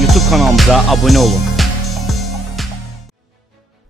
YouTube kanalımıza abunə olun.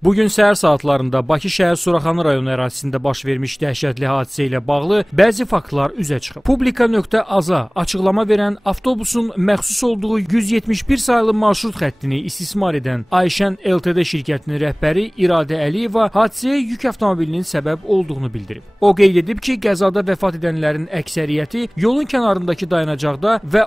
Bugün səhər saatlarında Bakı şəhər Suraxanı rayonu ərazisində baş vermiş dəhşətli hadisə ilə bağlı bəzi faktlar üzə çıxıb. Publika.az-a açıqlama verən avtobusun məxsus olduğu 171 saylı marşrut xəttini istismar edən Ayşən LTD şirkətinin rəhbəri İradə Əliyeva hadisəyə yük avtomobilinin səbəb olduğunu bildirib. O qeyd edib ki, qəzada vəfat edənlərin əksəriyyəti yolun kənarındakı dayanacaqda və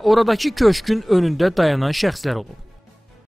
oradakı köşkün önündə dayanan şəxslər olub.